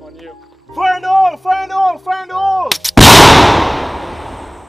On you. Fire in the hole! Fire in the hole! Fire in the hole!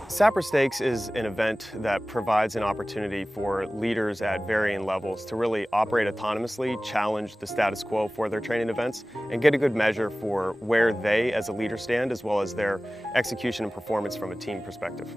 Sapper Stakes is an event that provides an opportunity for leaders at varying levels to really operate autonomously, challenge the status quo for their training events, and get a good measure for where they as a leader stand as well as their execution and performance from a team perspective.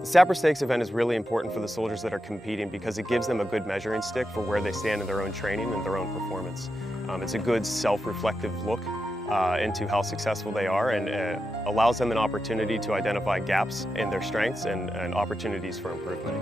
The Sapper Stakes event is really important for the soldiers that are competing because it gives them a good measuring stick for where they stand in their own training and their own performance. Um, it's a good self-reflective look uh, into how successful they are and uh, allows them an opportunity to identify gaps in their strengths and, and opportunities for improvement.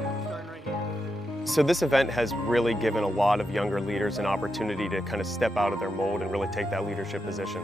So this event has really given a lot of younger leaders an opportunity to kind of step out of their mold and really take that leadership position.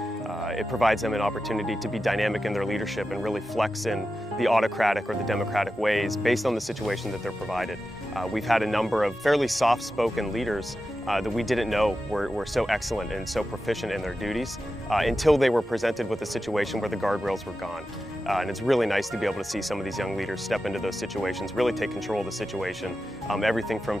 Uh, it provides them an opportunity to be dynamic in their leadership and really flex in the autocratic or the democratic ways based on the situation that they're provided. Uh, we've had a number of fairly soft-spoken leaders uh, that we didn't know were, were so excellent and so proficient in their duties uh, until they were presented with a situation where the guardrails were gone. Uh, and it's really nice to be able to see some of these young leaders step into those situations, really take control of the situation, um, everything from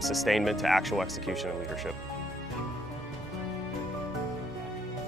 sustainment to actual execution and leadership.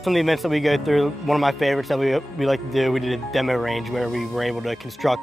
Some of the events that we go through, one of my favorites that we, we like to do, we did a demo range where we were able to construct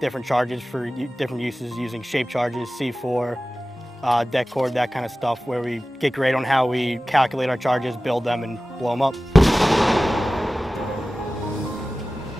different charges for different uses using shape charges, C4, uh, det cord, that kind of stuff, where we get great on how we calculate our charges, build them, and blow them up.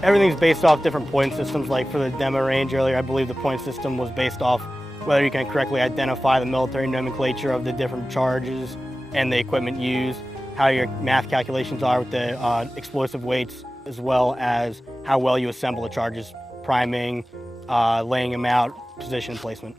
Everything's based off different point systems, like for the demo range earlier, I believe the point system was based off whether you can correctly identify the military nomenclature of the different charges and the equipment used, how your math calculations are with the uh, explosive weights, as well as how well you assemble the charges, priming, uh, laying them out, position placement.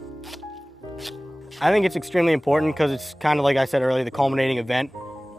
I think it's extremely important because it's kind of like I said earlier, the culminating event.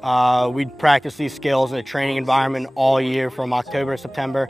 Uh, we practice these skills in a training environment all year from October to September,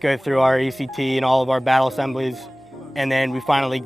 go through our ECT and all of our battle assemblies, and then we finally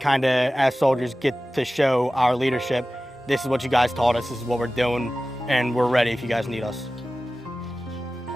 kind of, as soldiers, get to show our leadership, this is what you guys taught us, this is what we're doing, and we're ready if you guys need us.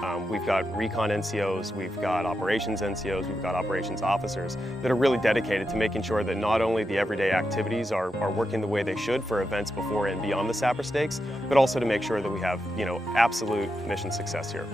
Um, we've got recon NCOs, we've got operations NCOs, we've got operations officers that are really dedicated to making sure that not only the everyday activities are, are working the way they should for events before and beyond the Sapper Stakes, but also to make sure that we have, you know, absolute mission success here.